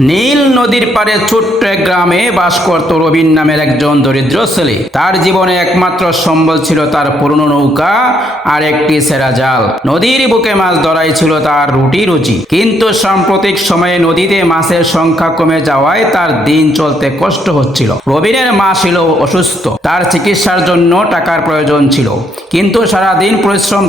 নীল নদীর পাড়ে ছোট্ট এক গ্রামে বাস করত রবিন নামের একজন দরিদ্র ছেলে। তার জীবনে একমাত্র সম্বল ছিল তার পুরনো নৌকা আর একটি সেরা জাল। নদীর বুকে মাছ ধরাই ছিল তার রুটি রুচি। কিন্তু সাম্প্রতিক সময়ে নদীতে মাছের সংখ্যা কমে যাওয়ায় তার দিন চলতে কষ্ট হচ্ছিল। রবিনের মা ছিল অসুস্থ। তার চিকিৎসার জন্য টাকার প্রয়োজন ছিল। কিন্তু সারাদিন পরিশ্রম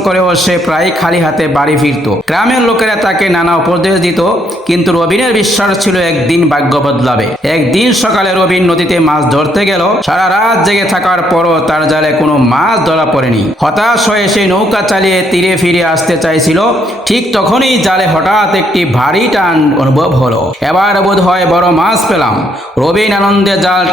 করেও সে প্রায় খালি হাতে বাড়ি ফিরত। গ্রামের লোকেরা তাকে নানা উপদেশ দিত। কিন্তু রবিনের বিশ্বাস ছিল একদিন ভাগ্য বদলাবে। একদিন সকালে রবিন নদীতে মাছ ধরতে গেল। সারা রাত জেগে থাকার পরও তার জালে কোনো মাছ ধরা পড়েনি। হতাশ হয়ে সে নৌকা চালিয়ে তীরে ফিরে আসতে চাইছিল। ঠিক তখনই জালে হঠাৎ একটি ভারী টান অনুভব হলো। এবার বোধ হয় বড় মাছ পেলাম। রবিন আনন্দে জাল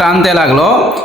টানতে লাগল,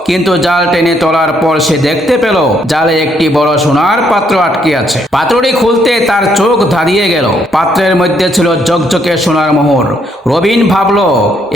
কিন্তু জাল টেনে তোলার পর সে দেখতে পেল, জালে একটি বড় সোনার পাত্র আটকে আছে। পাত্রটি খুলতে তার চোখ ধাঁধিয়ে গেল। পাত্রের মধ্যে ছিল জকজকে সোনার মোহর। রবিন ভাবলো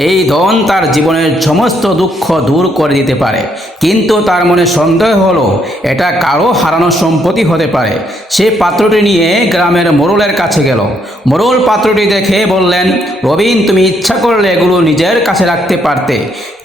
এই ধন তার জীবনের সমস্ত দুঃখ দূর করে দিতে পারে। কিন্তু তার মনে সন্দেহ হলো, এটা কারও হারানো সম্পত্তি হতে পারে। সে পাত্রটি নিয়ে গ্রামের মোড়লের কাছে গেল। মোড়ল পাত্রটি দেখে বললেন, রবিন, তুমি ইচ্ছা করলে এগুলো নিজের কাছে রাখতে পারতে,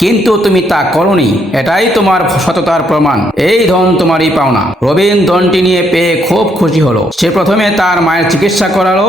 কিন্তু তুমি তা করনি। এটাই তোমার সততার প্রমাণ। এই ধন তোমারই পাওনা। রবিন ধনটি নিয়ে পেয়ে খুব খুশি হলো। সে প্রথমে তার মায়ের চিকিৎসা করালো,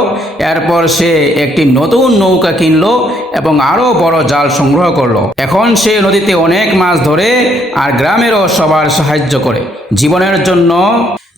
এরপর সে একটি নতুন নৌকা কিনলো এবং আরও বড় জাল সংগ্রহ করল। এখন সে নদীতে অনেক মাছ ধরে আর গ্রামেরও সবার সাহায্য করে। জীবনের জন্য,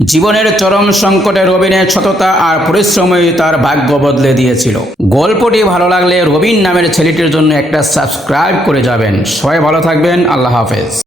জীবনের চরম সংকটে রবিনের সততা আর পরিশ্রমই তার ভাগ্য বদলে দিয়েছিল। গল্পটি ভালো লাগলে রবিন নামের ছেলেটির জন্য একটা সাবস্ক্রাইব করে যাবেন। সবাই ভালো থাকবেন, আল্লাহ হাফেজ।